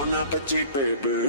Bon appétit, baby.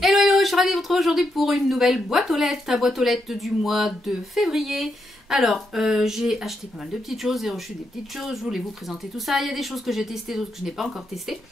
Hello hello, je suis ravie de vous retrouver aujourd'hui pour une nouvelle boîte aux lettres, la boîte aux lettres du mois de février. Alors, euh, j'ai acheté pas mal de petites choses et reçu des petites choses, je voulais vous présenter tout ça. Il y a des choses que j'ai testées, d'autres que je n'ai pas encore testées.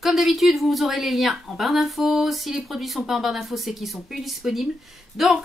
Comme d'habitude, vous aurez les liens en barre d'infos. Si les produits sont pas en barre d'infos, c'est qu'ils sont plus disponibles. Donc,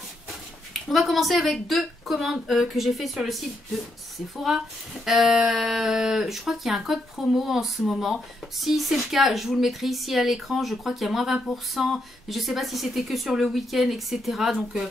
on va commencer avec deux commandes euh, que j'ai fait sur le site de Sephora. Euh, je crois qu'il y a un code promo en ce moment. Si c'est le cas, je vous le mettrai ici à l'écran. Je crois qu'il y a moins 20%. Je ne sais pas si c'était que sur le week-end, etc. Donc, euh,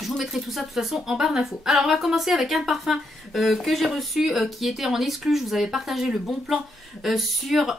je vous mettrai tout ça de toute façon en barre d'infos. Alors, on va commencer avec un parfum euh, que j'ai reçu euh, qui était en exclu. Je vous avais partagé le bon plan euh, sur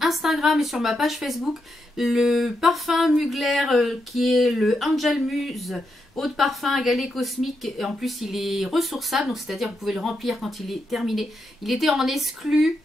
Instagram et sur ma page Facebook. Le parfum Mugler qui est le Angel Muse eau de parfum galet cosmique. Et en plus, il est ressourçable, donc c'est-à-dire vous pouvez le remplir quand il est terminé. Il était en exclu.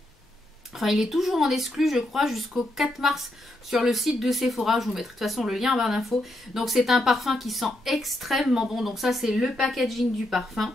Enfin, il est toujours en exclu, je crois, jusqu'au 4 mars sur le site de Sephora. Je vous mettrai de toute façon le lien en barre d'infos. Donc, c'est un parfum qui sent extrêmement bon. Donc, ça, c'est le packaging du parfum.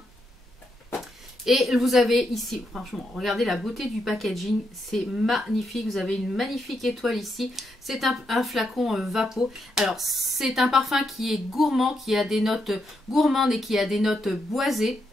Et vous avez ici, franchement, regardez la beauté du packaging, c'est magnifique. Vous avez une magnifique étoile ici. C'est un, flacon euh, Vapo. Alors, c'est un parfum qui est gourmand, qui a des notes gourmandes et qui a des notes boisées.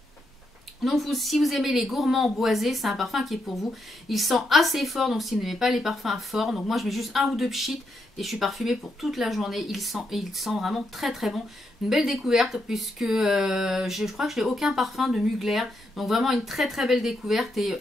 Donc, vous, si vous aimez les gourmands boisés, c'est un parfum qui est pour vous. Il sent assez fort, donc si vous n'aimez pas les parfums forts, donc moi je mets juste un ou deux pchits et je suis parfumée pour toute la journée. Il sent, il sent vraiment très très bon. Une belle découverte puisque euh, je, crois que je n'ai aucun parfum de Mugler. Donc vraiment une très très belle découverte et euh,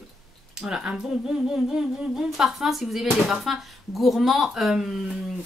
voilà un bon bon bon bon bon bon parfum si vous aimez les parfums gourmands. euh,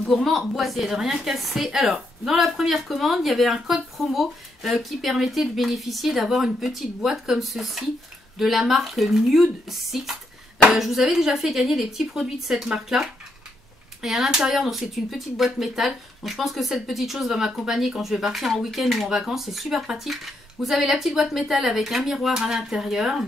gourmand boisé, de rien casser. Alors, dans la première commande, il y avait un code promo euh, qui permettait de bénéficier d'avoir une petite boîte comme ceci de la marque Nude Sixt. Euh, je vous avais déjà fait gagner des petits produits de cette marque-là. Et à l'intérieur, donc c'est une petite boîte métal. Donc je pense que cette petite chose va m'accompagner quand je vais partir en week-end ou en vacances. C'est super pratique. Vous avez la petite boîte métal avec un miroir à l'intérieur.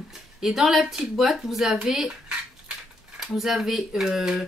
Et dans la petite boîte, vous avez, vous avez euh,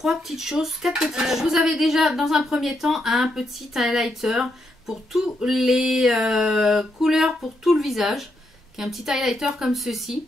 trois petites choses, quatre petites choses. Vous avez déjà dans un premier temps un petit highlighter pour tous les euh, couleurs pour tout le visage. Qui est un petit highlighter comme ceci.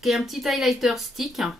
Qui est un petit highlighter stick. Alors,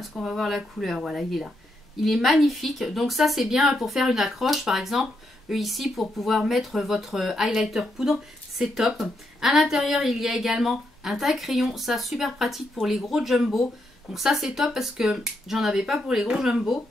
Est-ce qu'on va voir la couleur? Voilà, il est là. Il est magnifique. Donc ça, c'est bien pour faire une accroche, par exemple. Euh, Ici, pour pouvoir mettre votre highlighter poudre, c'est top. À l'intérieur, il y a également un taille-crayon. Ça, super pratique pour les gros jumbo. Donc ça, c'est top parce que j'en avais pas pour les gros jumbo.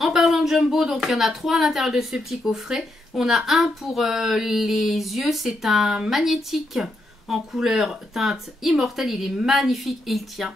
En parlant de jumbo, donc il y en a trois à l'intérieur de ce petit coffret. On a un pour euh, les yeux. C'est un magnétique en couleur teinte immortelle. Il est magnifique et il tient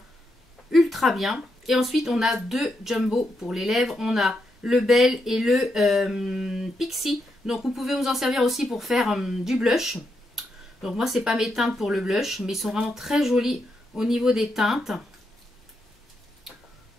ultra bien. Et ensuite, on a deux jumbo pour les lèvres. On a le Bell et le euh, Pixie. Donc, vous pouvez vous en servir aussi pour faire euh, du blush. Donc, moi, c'est pas mes teintes pour le blush, mais ils sont vraiment très jolis au niveau des teintes.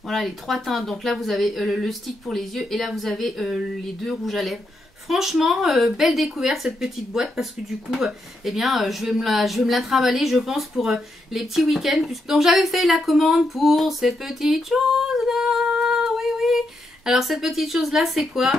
Voilà les trois teintes. Donc là, vous avez euh, le, stick pour les yeux et là, vous avez euh, les deux rouges à lèvres. Franchement, euh, belle découverte cette petite boîte parce que du coup, eh bien, je vais me la, je travailler, je pense, pour les petits week-ends. Donc j'avais fait la commande pour cette petite chose là. Oui, oui. Alors cette petite chose là, c'est quoi?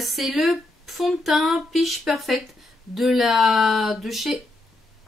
C'est le fond de teint Peach Perfect de la, de chez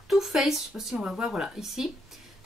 Too Faced. Je sais pas si on va voir, voilà, ici,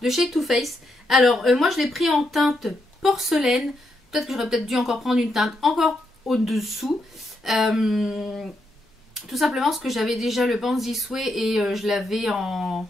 de chez Too Faced. Alors moi, je l'ai pris en teinte porcelaine. Peut-être que j'aurais peut-être dû encore prendre une teinte encore au-dessous. Euh, tout simplement parce que j'avais déjà le Bands This Way et euh, je l'avais en...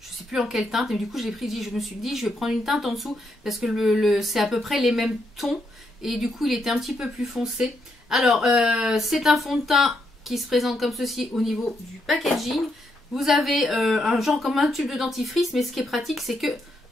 Je sais plus en quelle teinte. Et du coup, j'ai pris, je me suis dit, je vais prendre une teinte en dessous parce que le, c'est à peu près les mêmes tons. Et du coup, il était un petit peu plus foncé. Alors, euh, c'est un fond de teint qui se présente comme ceci au niveau du packaging. Vous avez un genre comme un tube de dentifrice, mais ce qui est pratique, c'est que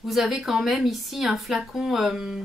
vous avez quand même ici un flacon, euh,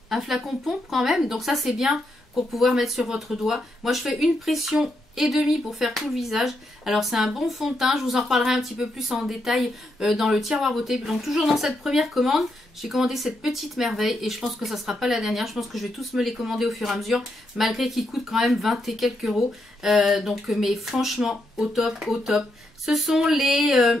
un flacon pompe quand même. Donc ça, c'est bien pour pouvoir mettre sur votre doigt. Moi, je fais une pression et demi pour faire tout le visage. Alors, c'est un bon fond de teint. Je vous en reparlerai un petit peu plus en détail euh, dans le tiroir beauté. Donc, toujours dans cette première commande, j'ai commandé cette petite merveille et je pense que ça sera pas la dernière. Je pense que je vais tous me les commander au fur et à mesure, malgré qu'ils coûtent quand même 20 et quelques euros. Euh, donc, mais franchement, au top, au top. Ce sont les,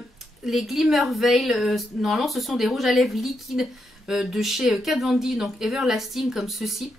les Glimmer Veil. euh, normalement, ce sont des rouges à lèvres liquides euh, de chez euh, Kat Von donc Everlasting comme ceci.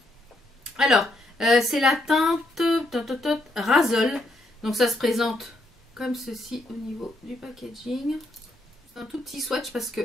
Alors, c'est la teinte Razol. Donc ça se présente comme ceci au niveau du packaging. Un tout petit swatch parce que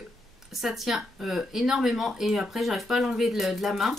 ça tient énormément et après j'arrive pas à l'enlever de, la main.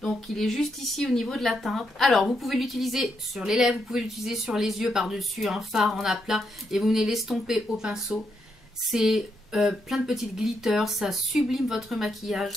Donc il est juste ici au niveau de la teinte. Alors vous pouvez l'utiliser sur les lèvres, vous pouvez l'utiliser sur les yeux par-dessus, un phare en aplat et vous venez l'estomper au pinceau. C'est euh, plein de petites glitters, ça sublime votre maquillage.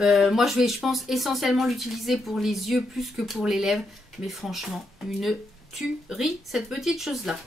Euh, moi je vais, je pense, essentiellement l'utiliser pour les yeux plus que pour les lèvres. Mais franchement, une tuerie cette petite chose là.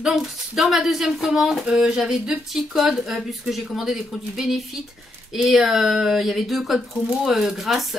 Donc, dans ma deuxième commande, euh, j'avais deux petits codes puisque j'ai commandé des produits Benefit. Et il y avait deux codes promo grâce,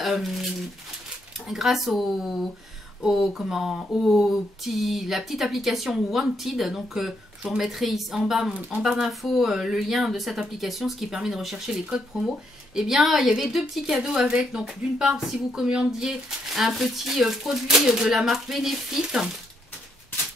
grâce au, comment, au petit, la petite application Wanted. Donc, je vous remettrai ici, en bas, en barre d'infos le lien de cette application, ce qui permet de rechercher les codes promo. Eh bien, il y avait deux petits cadeaux avec. Donc, d'une part, si vous commandiez un petit produit de la marque Benefit,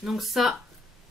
donc ça,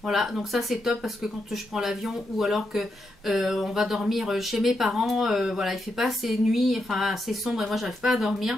voilà, donc ça c'est top parce que quand je prends l'avion ou alors que euh, on va dormir chez mes parents, euh, voilà, il fait pas assez nuit, enfin assez sombre et moi j'arrive pas à dormir,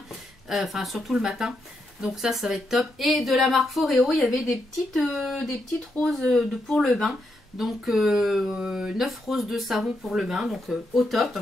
euh, enfin surtout le matin. Donc ça, ça va être top. Et de la marque Foreo, il y avait des petites, petites roses de, pour le bain. Donc 9 roses de savon pour le bain, donc au top.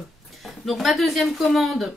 Donc ma deuxième commande,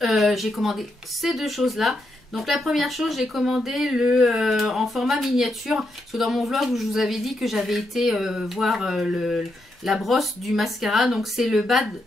j'ai commandé ces deux choses-là. Donc la première chose, j'ai commandé le euh, en format miniature. Parce que dans mon vlog où je vous avais dit que j'avais été euh, voir euh, la brosse du mascara. Donc c'est le Bad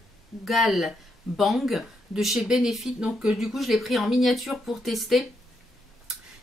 Gal Bang de chez Benefit. Donc du coup je l'ai pris en miniature pour tester.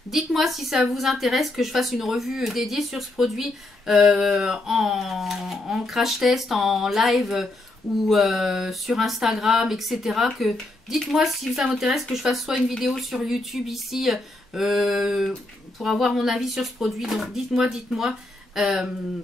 Dites-moi si ça vous intéresse que je fasse une revue dédiée sur ce produit en, en, crash test, en live ou euh, sur Instagram, etc. Que dites-moi si ça m'intéresse que je fasse soit une vidéo sur YouTube ici euh, pour avoir mon avis sur ce produit. Donc dites-moi, dites-moi, euh,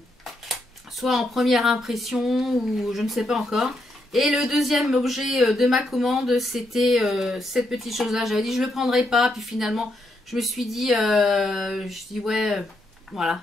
soit en première impression ou je ne sais pas encore. Et le deuxième objet de ma commande, c'était cette petite chose-là. J'avais dit je le prendrais pas, puis finalement je me suis dit, je dis ouais, voilà.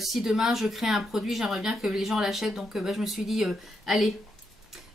si demain je crée un produit, j'aimerais bien que les gens l'achètent. Donc bah, je me suis dit, allez,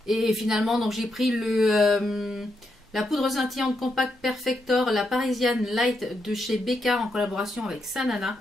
et finalement, donc j'ai pris le, euh, la poudre scintillante Compact Perfector, la Parisienne Light de chez BK en collaboration avec Sanana.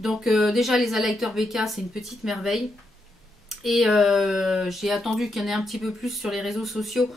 Donc euh, déjà les highlighters BK, c'est une petite merveille. Et euh, j'ai attendu qu'il y en ait un petit peu plus sur les réseaux sociaux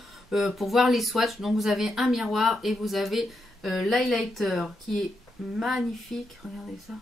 pour voir les swatchs. Donc vous avez un miroir et vous avez l'highlighter qui est magnifique. Regardez ça.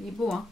Il est beau, hein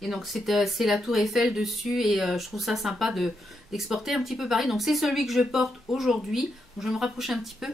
et donc c'est la tour Eiffel dessus et je trouve ça sympa de, d'exporter un petit peu pareil. Donc c'est celui que je porte aujourd'hui. Je vais me rapprocher un petit peu.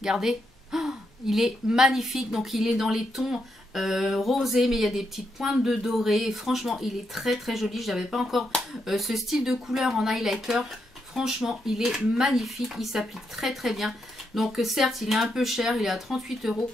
Regardez. Oh, il est magnifique. Donc il est dans les tons euh, rosés, mais il y a des petites pointes de doré. Franchement, il est très très joli. Je n'avais pas encore euh, ce style de couleur en highlighter. Franchement, il est magnifique. Il s'applique très très bien. Donc certes, il est un peu cher. Il est à 38 euros.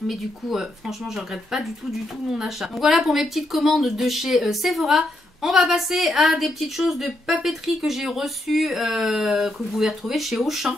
Mais du coup, euh, franchement, je ne regrette pas du tout, du tout mon achat. Donc voilà pour mes petites commandes de chez Sephora. On va passer à des petites choses de papeterie que j'ai reçues, euh, que vous pouvez retrouver chez Auchan.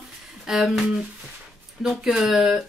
Euh, donc, euh,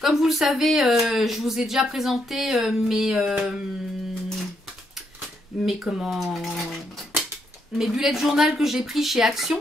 comme vous le savez, je vous ai déjà présenté mes, mes, comment, mes bullets journal que j'ai pris chez Action.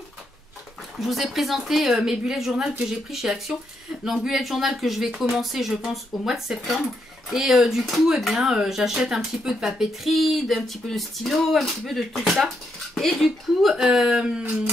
Je vous ai présenté mes bullets journal que j'ai pris chez Action. Donc, bullets de journal que je vais commencer, je pense, au mois de septembre. Et euh, du coup, eh bien, euh, j'achète un petit peu de papeterie, un petit peu de stylo, un petit peu de tout ça. Et du coup, euh,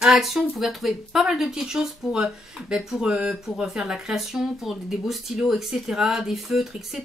à Action, vous pouvez retrouver pas mal de petites choses pour, ben, pour, pour faire de la création, pour des beaux stylos, etc., des feutres, etc.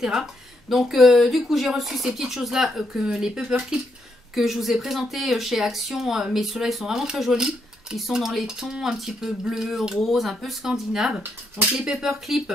Donc, du coup, j'ai reçu ces petites choses-là, que les paperclips que je vous ai présentés chez Action. mais ceux-là, ils sont vraiment très jolis. Ils sont dans les tons un petit peu bleu, rose, un peu scandinave. Donc, les paperclips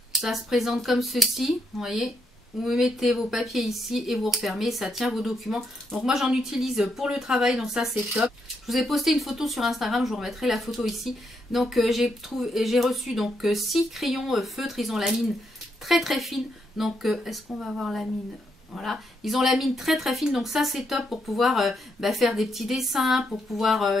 ça se présente comme ceci, vous voyez. Vous mettez vos papiers ici et vous refermez, ça tient vos documents. Donc moi j'en utilise pour le travail, donc ça c'est top. Je vous ai posté une photo sur Instagram, je vous remettrai la photo ici. Donc euh, j'ai reçu donc 6 euh, crayons euh, feutres, ils ont la mine très très fine. Donc est-ce qu'on va voir la mine? Voilà, ils ont la mine très très fine, donc ça c'est top pour pouvoir bah, faire des petits dessins, pour pouvoir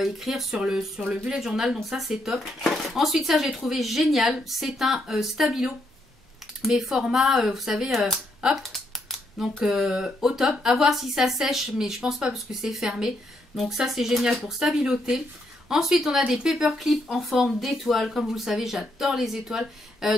écrire sur le, sur le bullet journal, donc ça c'est top. Ensuite ça j'ai trouvé génial, c'est un stabilo mes formats, euh, vous savez, euh, hop, donc euh, au top. À voir si ça sèche, mais je pense pas parce que c'est fermé. Donc ça c'est génial pour stabiloter. Ensuite, on a des paperclips en forme d'étoiles. Comme vous le savez, j'adore les étoiles.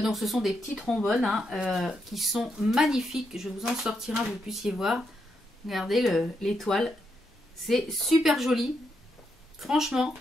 Donc, ce sont des petits trombones hein, qui sont magnifiques. Je vous en sortir un, vous puissiez voir. Regardez l'étoile. C'est super joli. Franchement,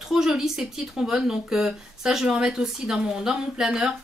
trop joli ces petits trombones. Donc, ça, je vais en mettre aussi dans mon, dans mon planeur.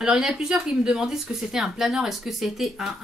Alors, il y en a plusieurs qui me demandaient ce que c'était un planeur. Est-ce que c'était un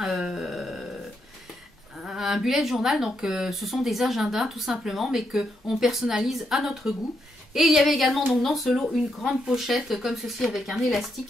un bullet journal, donc euh, ce sont des agendas tout simplement, mais qu'on personnalise à notre goût. Et il y avait également donc dans ce lot une grande pochette comme ceci avec un élastique.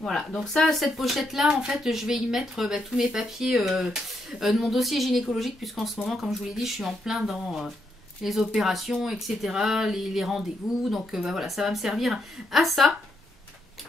Voilà, donc ça, cette pochette-là, en fait, je vais y mettre bah, tous mes papiers euh, euh, de mon dossier gynécologique, puisqu'en ce moment, comme je vous l'ai dit, je suis en plein dans les opérations, etc., les, rendez-vous. Donc bah, voilà, ça va me servir à ça.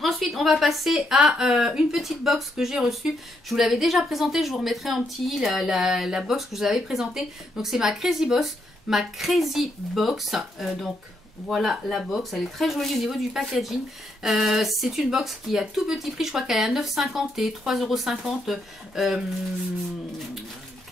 Ensuite, on va passer à euh, une petite box que j'ai reçue. Je vous l'avais déjà présentée, je vous remettrai en petit la, la, box que je vous avais présentée. Donc, c'est ma Crazy Boss, ma Crazy Box. Euh, donc, voilà la box, elle est très jolie au niveau du packaging. Euh, c'est une box qui a tout petit prix, je crois qu'elle est à 9,50 et 3,50€.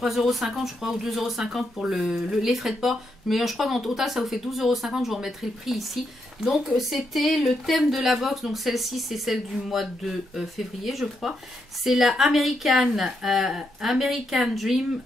3,50€ je crois ou 2,50€ pour le, les frais de port. Mais je crois qu'en total ça vous fait 12,50€. Je vous remettrai le prix ici. Donc c'était le thème de la box. Donc celle-ci c'est celle du mois de euh, février je crois. C'est la American, euh, American Dream.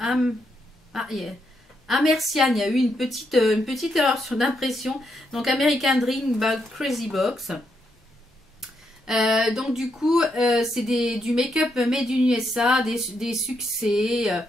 ah yeah. Amercian, il y a eu une petite, euh, une petite erreur sur d'impression. Donc American Dream Crazy Box. Euh, donc du coup, euh, c'est du make-up made in USA, des, succès. Euh,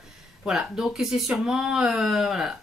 voilà, donc c'est sûrement... voilà.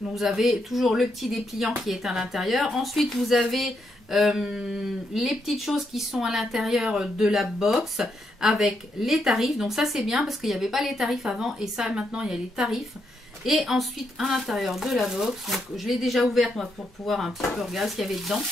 Donc vous avez toujours le petit dépliant qui est à l'intérieur. Ensuite, vous avez les petites choses qui sont à l'intérieur de la box avec les tarifs. Donc ça c'est bien parce qu'il n'y avait pas les tarifs avant et ça maintenant il y a les tarifs. Et ensuite à l'intérieur de la box, donc je l'ai déjà ouverte moi pour pouvoir un petit peu regarder ce qu'il y avait dedans.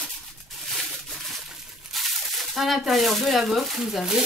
À l'intérieur de la box, vous avez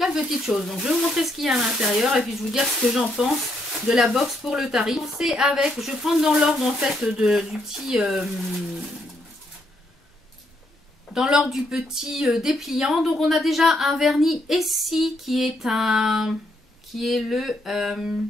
la petite chose. Donc, je vais vous montrer ce qu'il y a à l'intérieur et puis je vous dire ce que j'en pense de la box pour le tarif. C'est avec, je vais prendre dans l'ordre en fait de, du petit... Euh, dans l'ordre du petit euh, dépliant. Donc, on a déjà un vernis ici qui est un... qui est le... Euh,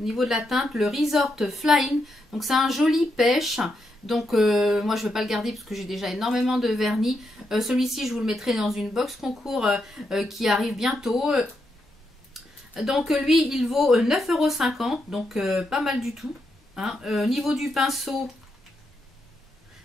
au niveau de la teinte, le Resort Flying. Donc, c'est un joli pêche. Donc moi je ne vais pas le garder parce que j'ai déjà énormément de vernis. Celui-ci je vous le mettrai dans une box concours qui arrive bientôt. Donc lui il vaut 9,50€. Donc pas mal du tout. Hein. Au niveau du pinceau,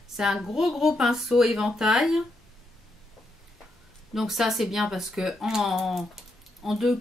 c'est un gros gros pinceau éventail. Donc ça c'est bien parce que en, en deux,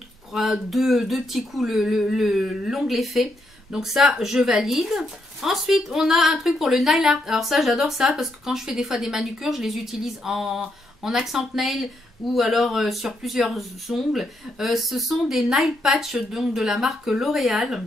deux, petits coups l'ongle est fait. Donc ça, je valide. Ensuite, on a un truc pour le nail art. Alors ça, j'adore ça parce que quand je fais des fois des manucures, je les utilise en, accent nail ou alors euh, sur plusieurs ongles. Euh, ce sont des nail patch donc de la marque L'Oréal.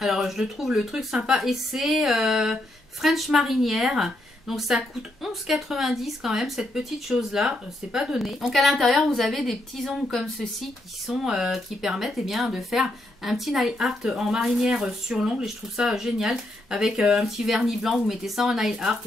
Alors, je trouve le truc sympa et c'est euh, French Marinière. Donc ça coûte 11,90 quand même, cette petite chose-là. Euh, c'est pas donné. Donc à l'intérieur, vous avez des petits ongles comme ceci qui euh, qui permettent eh de faire un petit nail art en marinière sur l'ongle. Et je trouve ça génial. Avec euh, un petit vernis blanc, vous mettez ça en nail art,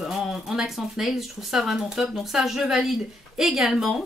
en, accent nail. Je trouve ça vraiment top. Donc ça, je valide également.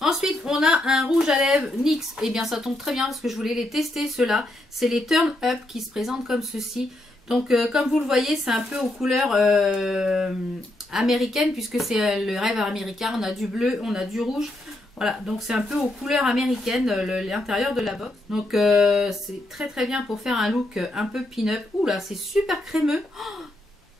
Ensuite, on a un rouge à lèvres NYX. Eh bien, ça tombe très bien parce que je voulais les tester, ceux-là. C'est les Turn Up qui se présentent comme ceci. Donc, euh, comme vous le voyez, c'est un peu aux couleurs euh, américaines, puisque c'est euh, le rêve américain. On a du bleu, on a du rouge. Voilà, donc c'est un peu aux couleurs américaines, l'intérieur de la box. Donc, c'est très très bien pour faire un look un peu pin-up. Ouh là, c'est super crémeux. Oh,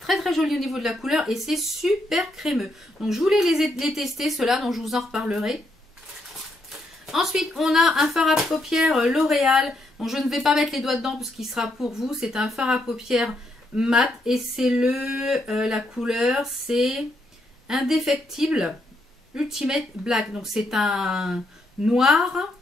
très très joli au niveau de la couleur et c'est super crémeux. Donc, je voulais les, les tester, ceux-là, donc je vous en reparlerai. Ensuite, on a un fard à paupières L'Oréal donc je ne vais pas mettre les doigts dedans parce qu'il sera pour vous. C'est un fard à paupières mat et c'est le euh, la couleur c'est indéfectible Ultimate Black. Donc c'est un noir.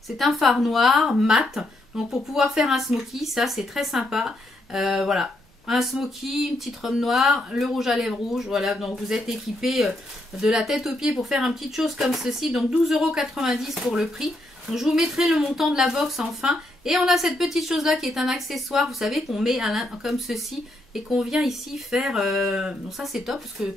C'est un fard noir mat. Donc pour pouvoir faire un smoky, ça c'est très sympa. Euh, voilà, un smoky, une petite robe noire, le rouge à lèvres rouge. Voilà, donc vous êtes équipé euh, de la tête aux pieds pour faire une petite chose comme ceci. Donc 12,90€ pour le prix je vous mettrai le montant de la box enfin. Et on a cette petite chose là qui est un accessoire, vous savez, qu'on met comme ceci et qu'on vient ici faire... Euh, donc ça c'est top parce que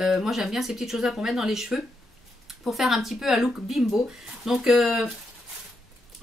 euh, moi j'aime bien ces petites choses là pour mettre dans les cheveux. Pour faire un petit peu un look bimbo. Donc euh,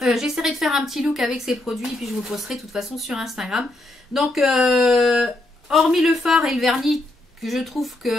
Euh, j'essaierai de faire un petit look avec ces produits, puis je vous posterai de toute façon sur Instagram. Donc, euh, hormis le phare et le vernis, que je trouve que,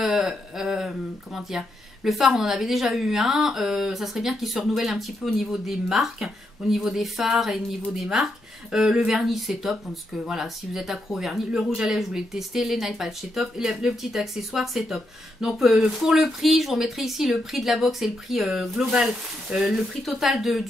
comment dire, le phare, on en avait déjà eu un. Euh, ça serait bien qu'il se renouvelle un petit peu au niveau des marques, au niveau des phares et au niveau des marques. Euh, le vernis, c'est top. Parce que voilà, si vous êtes accro au vernis, le rouge à lèvres, je voulais le tester. Les night patch, c'est top. Le, petit accessoire, c'est top. Donc, euh, pour le prix, je vous remettrai ici le prix de la box et le prix global, le prix total de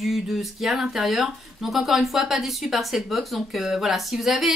ce qu'il y a à l'intérieur. Donc, encore une fois, pas déçu par cette box. Donc, voilà, si vous avez,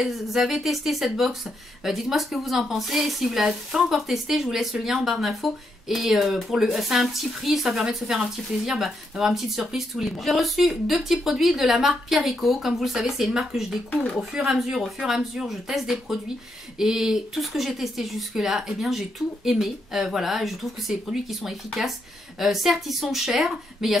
vous avez testé cette box, dites-moi ce que vous en pensez. Et si vous ne l'avez pas encore testé, je vous laisse le lien en barre d'infos. Et euh, pour le, c'est un petit prix, ça permet de se faire un petit plaisir, bah, d'avoir une petite surprise tous les mois. J'ai reçu deux petits produits de la marque Pierrico. Comme vous le savez, c'est une marque que je découvre au fur et à mesure. Au fur et à mesure, je teste des produits. Et tout ce que j'ai testé jusque-là, eh bien, j'ai tout aimé. Euh, voilà, je trouve que c'est des produits qui sont efficaces. Euh, certes, ils sont chers, mais il y a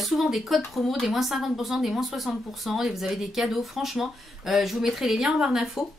souvent des codes promo, des moins 50%, des moins 60%. Et vous avez des cadeaux. Franchement, je vous mettrai les liens en barre d'infos.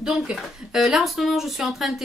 Donc euh, là en ce moment je suis en train de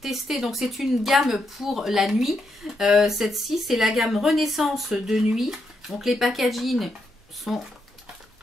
tester, donc c'est une gamme pour la nuit. Euh, cette-ci c'est la gamme Renaissance de nuit. Donc les packaging sont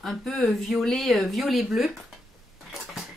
un peu violet, euh, violet bleu.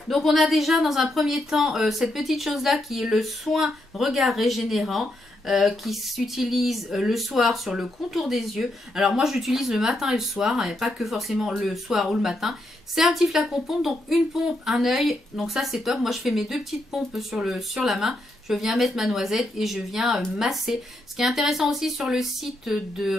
Donc on a déjà dans un premier temps cette petite chose là qui est le soin regard régénérant. Euh, qui s'utilise euh, le soir sur le contour des yeux. Alors moi j'utilise le matin et le soir, hein, pas que forcément le soir ou le matin. C'est un petit flacon pompe, donc une pompe, un œil, donc ça c'est top. Moi je fais mes deux petites pompes sur, la main. Je viens mettre ma noisette et je viens euh, masser. Ce qui est intéressant aussi sur le site de...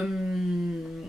Hum,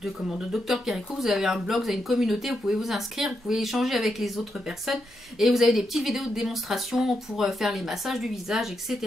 de, comment, de Docteur Pierrico. Vous avez un blog, vous avez une communauté, vous pouvez vous inscrire, vous pouvez échanger avec les autres personnes. Et vous avez des petites vidéos de démonstration pour euh, faire les massages du visage, etc.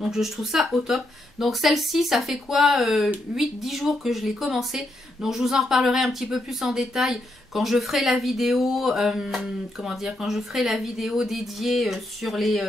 Donc je trouve ça au top. Donc celle-ci, ça fait quoi 8-10 euh, jours que je l'ai commencé. Donc je vous en reparlerai un petit peu plus en détail quand je ferai la vidéo, euh, comment dire, quand je ferai la vidéo dédiée sur les...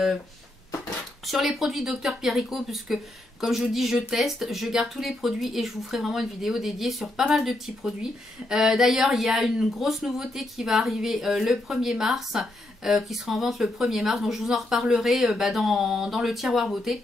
sur les produits Docteur Pierrico, puisque comme je vous dis, je teste, je garde tous les produits et je vous ferai vraiment une vidéo dédiée sur pas mal de petits produits. Euh, d'ailleurs, il y a une grosse nouveauté qui va arriver euh, le 1er mars, euh, qui sera en vente le 1er mars. Donc je vous en reparlerai bah, dans, le tiroir beauté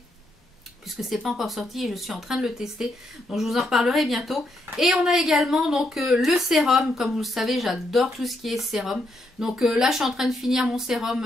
puisque c'est pas encore sorti et je suis en train de le tester. Donc je vous en reparlerai bientôt. Et on a également donc le sérum. Comme vous le savez, j'adore tout ce qui est sérum. Donc là, je suis en train de finir mon sérum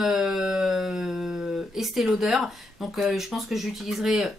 Estée Lauder. Donc je pense que j'utiliserai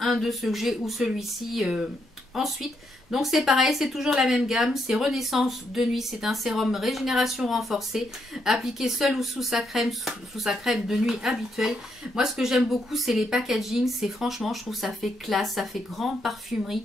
un de ceux que j'ai ou celui-ci euh, ensuite. Donc c'est pareil, c'est toujours la même gamme, c'est Renaissance de nuit, c'est un sérum régénération renforcée, appliqué seul ou sous sa crème, sous, sa crème de nuit habituelle. Moi ce que j'aime beaucoup c'est les packaging, c'est franchement je trouve ça fait classe, ça fait grande parfumerie.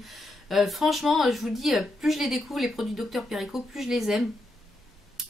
Euh, franchement je vous dis, euh, plus je les découvre les produits Dr Perico, plus je les aime.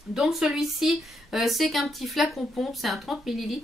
Donc celui-ci c'est qu'un petit flacon pompe, c'est un 30 ml.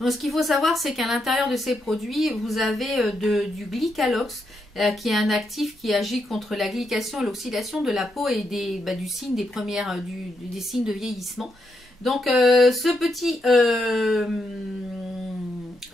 Donc, ce qu'il faut savoir, c'est qu'à l'intérieur de ces produits, vous avez euh, du glycalox, euh, qui est un actif qui agit contre la glycation et l'oxydation de la peau et des, bah, du signe des premières, euh, des signes de vieillissement. Donc, ce petit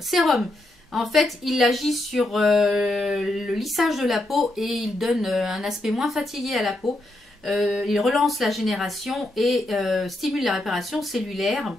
sérum, en fait, il agit sur le lissage de la peau et il donne un aspect moins fatigué à la peau. il relance la génération et stimule la réparation cellulaire.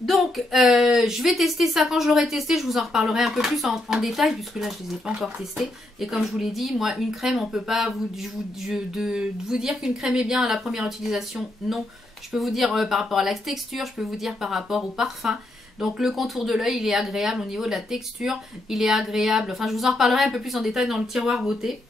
Donc, euh, je vais tester ça. Quand je l'aurai testé, je vous en reparlerai un peu plus en, détail, puisque là, je ne les ai pas encore testés. Et comme je vous l'ai dit, moi, une crème, on ne peut pas vous, dire qu'une crème est bien à la première utilisation. Non. Je peux vous dire euh, par rapport à la texture, je peux vous dire par rapport au parfum. Donc, le contour de l'œil, il est agréable au niveau de la texture. Il est agréable. Enfin, je vous en reparlerai un peu plus en détail dans le tiroir beauté.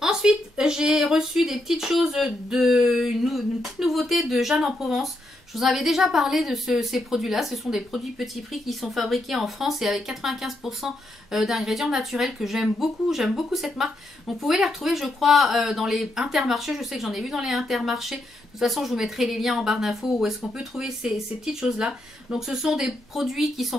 Ensuite, j'ai reçu des petites choses de une, petite nouveauté de Jeanne en Provence. Je vous avais déjà parlé de ces produits-là. Ce sont des produits petit prix qui sont fabriqués en France et avec 95% euh, d'ingrédients naturels que j'aime beaucoup. J'aime beaucoup cette marque. vous pouvez les retrouver, je crois, euh, dans les intermarchés. Je sais que j'en ai vu dans les intermarchés. De toute façon, je vous mettrai les liens en barre d'infos où est-ce qu'on peut trouver ces, petites choses-là. Donc, ce sont des produits qui sont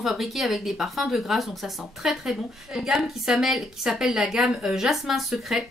fabriqués avec des parfums de grâce. Donc, ça sent très très bon. Une gamme qui s'appelle la gamme euh, Jasmin Secret.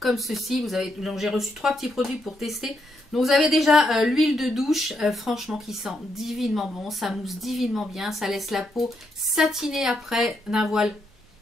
Comme ceci, vous avez, j'ai reçu trois petits produits pour tester. Donc vous avez déjà euh, l'huile de douche, euh, franchement qui sent divinement bon, ça mousse divinement bien, ça laisse la peau satinée après d'un voile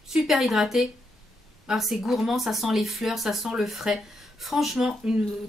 super hydraté. Alors c'est gourmand, ça sent les fleurs, ça sent le frais. Franchement,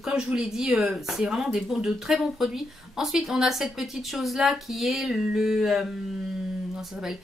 comme je vous l'ai dit, euh, c'est vraiment des bons, de très bons produits. Ensuite, on a cette petite chose là qui est le, comment ça s'appelle,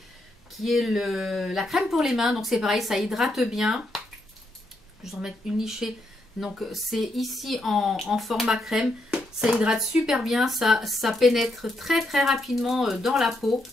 qui est le, la crème pour les mains. Donc c'est pareil, ça hydrate bien. Je vais en mettre une lichée. Donc c'est ici en, format crème. Ça hydrate super bien, ça, pénètre très très rapidement euh, dans la peau.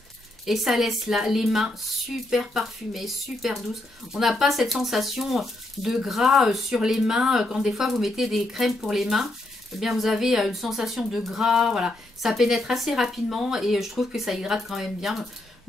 Et ça laisse là les mains super parfumées, super douces. On n'a pas cette sensation de gras euh, sur les mains quand des fois vous mettez des crèmes pour les mains. Eh bien vous avez une sensation de gras, voilà. Ça pénètre assez rapidement et je trouve que ça hydrate quand même bien.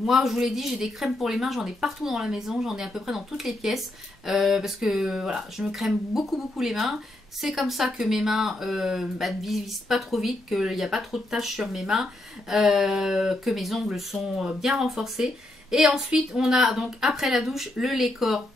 Moi, je vous l'ai dit, j'ai des crèmes pour les mains, j'en ai partout dans la maison, j'en ai à peu près dans toutes les pièces. Euh, parce que voilà, je me crème beaucoup beaucoup les mains. C'est comme ça que mes mains euh, bah, ne visent pas trop vite, qu'il n'y a pas trop de taches sur mes mains, euh, que mes ongles sont bien renforcés. Et ensuite, on a donc après la douche le lait corps.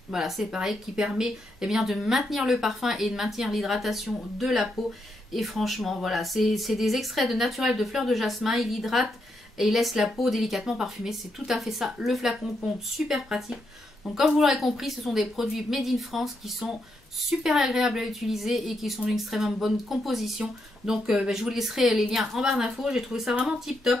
Voilà, c'est pareil, qui permet eh bien, de maintenir le parfum et de maintenir l'hydratation de la peau. Et franchement, voilà, c'est des extraits de naturel de fleurs de jasmin. Il hydrate et il laisse la peau délicatement parfumée. C'est tout à fait ça. Le flacon pompe, super pratique. Donc comme vous l'aurez compris, ce sont des produits made in France qui sont super agréables à utiliser et qui sont d'une extrêmement bonne composition. Donc euh, ben, je vous laisserai les liens en barre d'infos. J'ai trouvé ça vraiment tip top.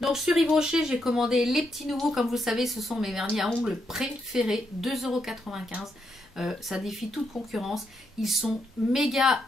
Donc sur Yves j'ai commandé les petits nouveaux. Comme vous le savez, ce sont mes vernis à ongles préférés. 2,95€. Euh, ça défie toute concurrence. Ils sont méga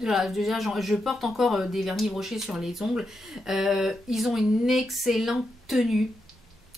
déjà, je porte encore euh, des vernis brochés sur les ongles. Euh, ils ont une excellente tenue.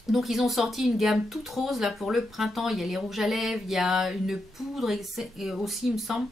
Donc ils ont sorti une gamme toute rose là pour le printemps. Il y a les rouges à lèvres, il y a une poudre aussi il me semble.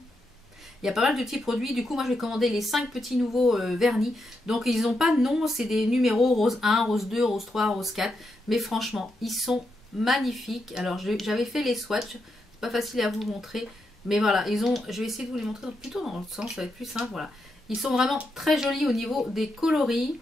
Il y a pas mal de petits produits. Du coup, moi, je vais commander les 5 petits nouveaux euh, vernis. Donc, ils n'ont pas de nom. C'est des numéros rose 1, rose 2, rose 3, rose 4. Mais franchement, ils sont magnifiques. Alors, j'avais fait les swatchs. Pas facile à vous montrer. Mais voilà, ils ont, je vais essayer de vous les montrer plutôt dans le sens, ça va être plus simple. Voilà. Ils sont vraiment très jolis au niveau des coloris.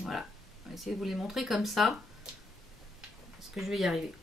Voilà, on va essayer de vous les montrer comme ça. Est-ce que je vais y arriver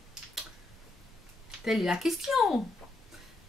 Telle est la question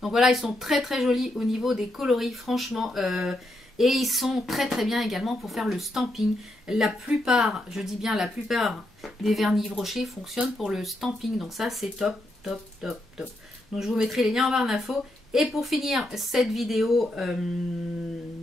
Donc voilà, ils sont très très jolis au niveau des coloris, franchement. Euh, et ils sont très très bien également pour faire le stamping. La plupart, je dis bien la plupart des vernis brochés fonctionnent pour le stamping. Donc ça c'est top, top, top, top. Donc je vous mettrai les liens en barre d'infos. Et pour finir cette vidéo, euh,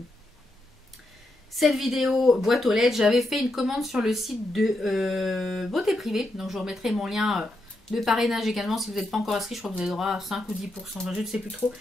cette vidéo boîte aux lettres, j'avais fait une commande sur le site de euh, Beauté Privée. Donc je vous remettrai mon lien euh, de parrainage également si vous n'êtes pas encore inscrit. Je crois que vous avez droit à 5 ou 10%, je ne sais plus trop.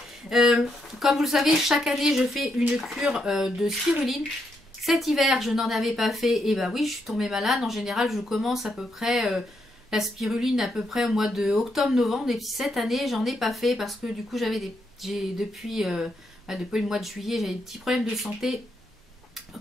comme vous le savez, chaque année je fais une cure de spiruline. Cet hiver, je n'en avais pas fait. Et bah oui, je suis tombée malade. En général, je commence à peu près la spiruline à peu près au mois de octobre-novembre. Et puis cette année, j'en ai pas fait parce que du coup, j'avais des. J'ai depuis, euh, bah, depuis le mois de juillet, j'avais des petits problèmes de santé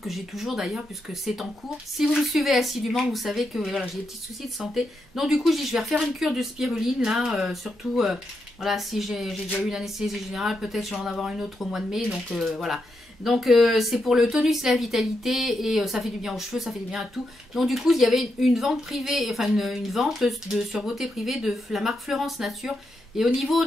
que j'ai toujours d'ailleurs puisque c'est en cours. Si vous me suivez assidûment, vous savez que j'ai des petits soucis de santé. Donc du coup, je dis je vais refaire une cure de spiruline là, euh, surtout euh, voilà, si j'ai déjà eu une anesthésie générale, peut-être je vais en avoir une autre au mois de mai. Donc voilà, donc euh, c'est pour le tonus et la vitalité et euh, ça fait du bien aux cheveux, ça fait du bien à tout. Donc du coup il y avait une vente privée, enfin une, vente de, sur beauté privée de la marque Florence Nature. Et au niveau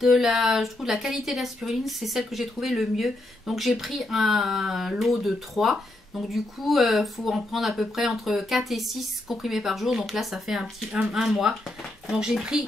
de la, je trouve la qualité de la spiruline, c'est celle que j'ai trouvé le mieux. Donc j'ai pris un lot de 3. Donc du coup, il euh, faut en prendre à peu près entre 4 et 6 comprimés par jour. Donc là, ça fait un petit un, mois. Donc j'ai pris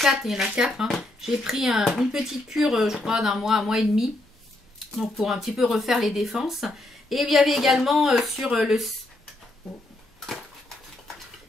4, il y en a 4. Hein. J'ai pris une petite cure, je crois, d'un mois, un mois et demi donc pour un petit peu refaire les défenses. Et il y avait également euh, sur euh, le...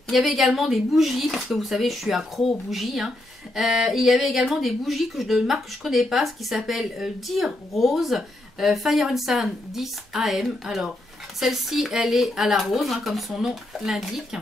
Il y avait également des bougies, parce que vous savez, je suis accro aux bougies. Hein. Euh, il y avait également des bougies que je, de marque que je ne connais pas, ce qui s'appelle Dear Rose Fire and Sun 10 AM. Alors, celle-ci, elle est à la rose, hein, comme son nom l'indique.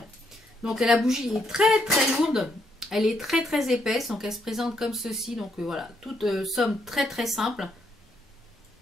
Donc, la bougie est très très lourde. Elle est très très épaisse, donc elle se présente comme ceci. Donc voilà, toute somme très très simple.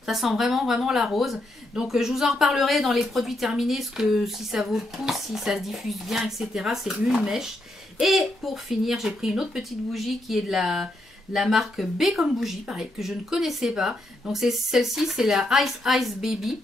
Ça sent vraiment, vraiment la rose. Donc, euh, je vous en reparlerai dans les produits terminés, ce que, si ça vaut le coup, si ça se diffuse bien, etc. C'est une mèche. Et pour finir, j'ai pris une autre petite bougie qui est de la, la marque B comme bougie, pareil, que je ne connaissais pas. Donc, c'est celle-ci, c'est la Ice Ice Baby.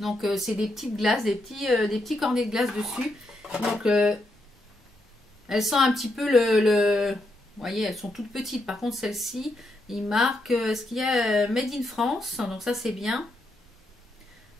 Donc, euh, c'est des petites glaces, des petits, euh, des petits cornets de glace dessus. Donc, elles sont un petit peu le, le... Vous voyez, elles sont toutes petites. Par contre, celle-ci, il marque euh, ce qu'il y a euh, Made in France. Donc ça c'est bien.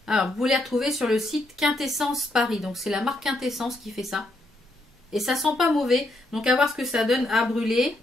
Alors vous les retrouver sur le site Quintessence Paris. Donc c'est la marque Quintessence qui fait ça. Et ça sent pas mauvais. Donc à voir ce que ça donne à brûler.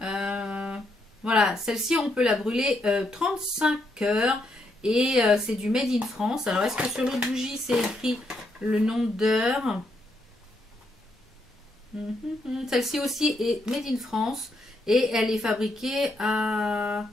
Euh, voilà, celle-ci on peut la brûler 35 heures. Et c'est du Made in France. Alors est-ce que sur l'autre bougie c'est écrit le nom d'heure? Mhm, mhm. Celle-ci aussi est made in France et elle est fabriquée à,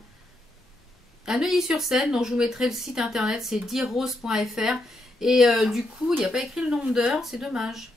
Neuilly-sur-Seine. Donc je vous mettrai le site internet, c'est dirose.fr. Et euh, du coup, il n'y a pas écrit le nombre d'heures, c'est dommage.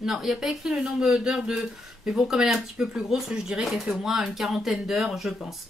Non, il n'y a pas écrit le nombre d'heures de... Mais bon, comme elle est un petit peu plus grosse, je dirais qu'elle fait au moins une quarantaine d'heures, je pense.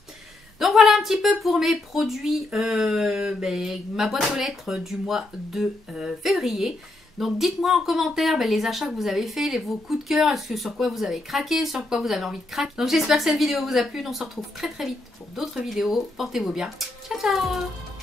Donc voilà un petit peu pour mes produits, euh, ben, ma boîte aux lettres du mois de euh, février. Donc dites-moi en commentaire ben, les achats que vous avez fait, les, vos coups de cœur, est-ce sur quoi vous avez craqué, sur quoi vous avez envie de craquer. Donc j'espère que cette vidéo vous a plu, on se retrouve très très vite pour d'autres vidéos. Portez-vous bien. Ciao ciao